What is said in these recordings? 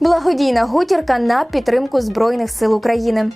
Благодійна гутірка на підтримку Збройних сил України.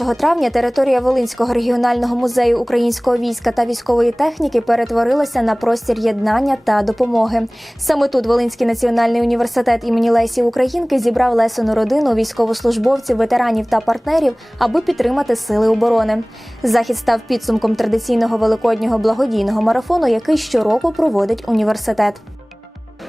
1 травня територія Волинського регіонального музею українського війська та військової техніки перетворилася на простір єднання та допомоги. Саме тут Волинський національний університет імені Лесі Українки зібрав лесену родину військовослужбовців, ветеранів та партнерів, аби підтримати сили оборони. Захід став підсумком традиційного великоднього благодійного марафону, який щороку проводить університет.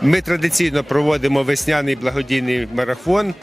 Ми традиційно проводимо весняний благодійний марафон.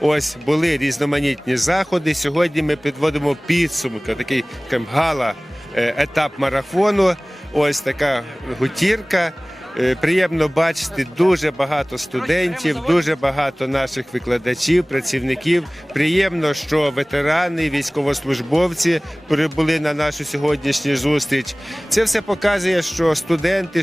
Ось були різноманітні заходи. Сьогодні ми підводимо підсумки, такий гала е, етап марафону. Ось така гутірка. Е, Приємно бачити дуже багато студентів, дуже багато наших викладачів, працівників. Приємно, що ветерани, військовослужбовці прибули на нашу сьогоднішню зустріч. Це все показує, що студенти,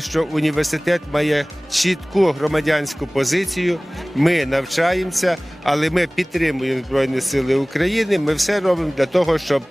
що університет має чітку громадянську позицію. Ми навчаємося, але ми підтримуємо Збройні Сили України. Ми все робимо для того, щоб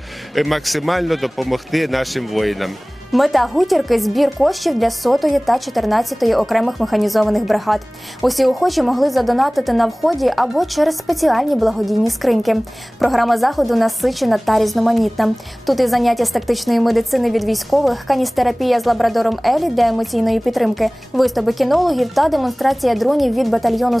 е, максимально допомогти нашим воїнам. Мета гутірки збір коштів для сотої та 14-ї окремих механізованих бригад. Усі охочі могли задонатити на вході або через спеціальні благодійні скриньки. Програма заходу насичена та різноманітна. Тут і заняття з тактичної медицини від військових, каністерапія з лабрадором Елі для емоційної підтримки, виступи кінологів та демонстрація дронів від батальйону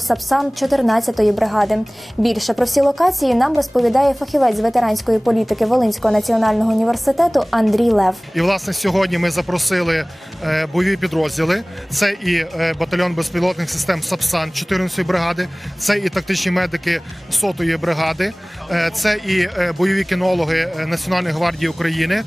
Сапсан 14-ї бригади. Більше про всі локації нам розповідає фахівець з ветеранської політики Волинського національного університету Андрій Лев. І власне сьогодні ми запросили е, бойові підрозділи. Це і е, батальйон безпілотних систем САПСАН 14-ї бригади, це і тактичні медики 100-ї бригади, е, це і бойові кінологи Національної гвардії України,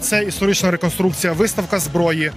це історична реконструкція, виставка зброї.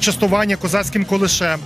Частування козацьким колишем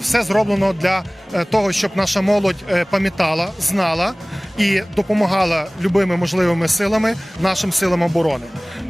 все зроблено для того, щоб наша молодь пам'ятала, знала і допомагала любими можливими силами нашим силам оборони.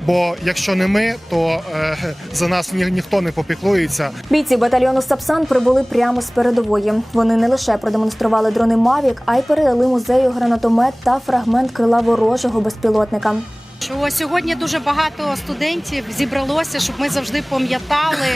Бо якщо не ми, то е, за нас ні, ніхто не попіклується. Бійці батальйону Сапсан прибули прямо з передової. Вони не лише продемонстрували дрони Мавік, а й передали музею гранатомет та фрагмент крила ворожого безпілотника. Що сьогодні дуже багато студентів зібралося, щоб ми завжди пам'ятали,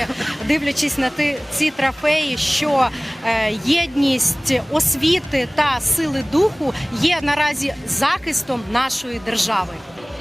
дивлячись на ти- ці трофеї, що е, єдність освіти та сили духу є наразі захистом нашої держави.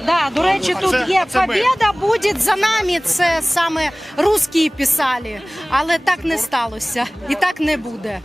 Да, до речі, тут це- є це побіда буде за нами. Це саме русські писали, але так не сталося і так не буде.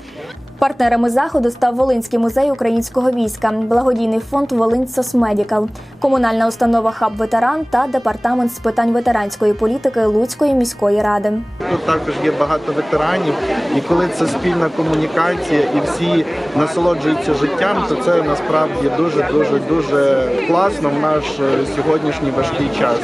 Партнерами заходу став Волинський музей українського війська, благодійний фонд Волинь Сосмедікал, комунальна установа Хаб Ветеран та департамент з питань ветеранської політики Луцької міської ради. Тут також є багато ветеранів, і коли це спільна комунікація і всі насолоджуються життям, то це насправді дуже дуже дуже класно в наш е, сьогоднішній важкий час.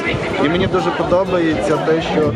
І мені дуже подобається те, що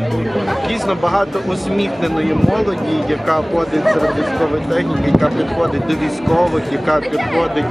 дійсно багато усміхненої молоді, яка ходить серед військової техніки, яка підходить до військових, яка підходить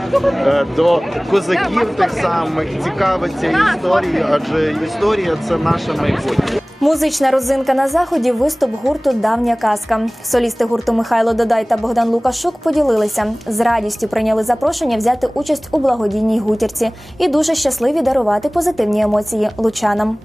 е, до козаків тих самих, цікавиться історією, адже історія це наше майбутнє. Музична розинка на заході виступ гурту Давня казка. Солісти гурту Михайло Додай та Богдан Лукашук поділилися. З радістю прийняли запрошення взяти участь у благодійній гутірці і дуже щасливі дарувати позитивні емоції лучанам.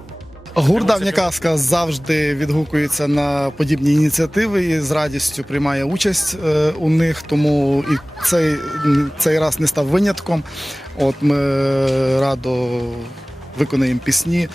Гурт «Давня казка завжди відгукується на подібні ініціативи і з радістю приймає участь е, у них, тому і цей, цей раз не став винятком. От ми радо виконаємо пісні.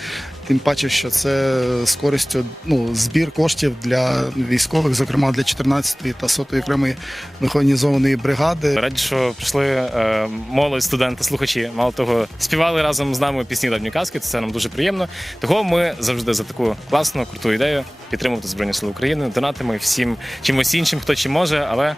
Тим паче, що це з користю ну, збір коштів для військових, зокрема для 14-ї та 100-ї окремої механізованої бригади. Раді, що прийшли е, молодь, студенти, слухачі. Мало того, співали разом з нами пісні давні казки. Це нам дуже приємно. Того ми завжди за таку класну, круту ідею підтримувати Збройні Сили України, донатами всім чимось іншим, хто чим може. Але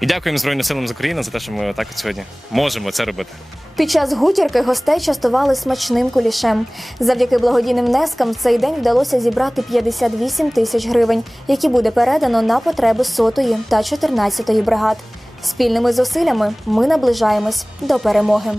і дякуємо Збройним силам з України за те, що ми так сьогодні можемо це робити. Під час гутірки гостей частували смачним кулішем. Завдяки благодійним внескам цей день вдалося зібрати 58 тисяч гривень, які буде передано на потреби сотої та 14-ї бригад. Спільними зусиллями ми наближаємось до перемоги.